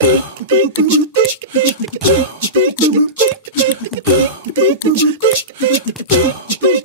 Thank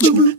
you.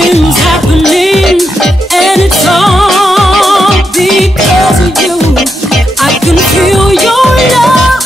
happening, and it's all because of you. I can feel your love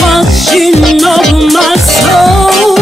washing over my soul,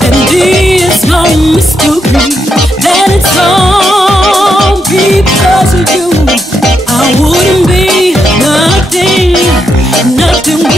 and no mystery that it's all because of you. I wouldn't be nothing, nothing.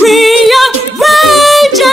rearranging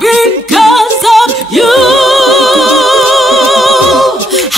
because of you.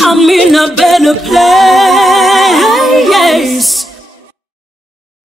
I'm in a better place.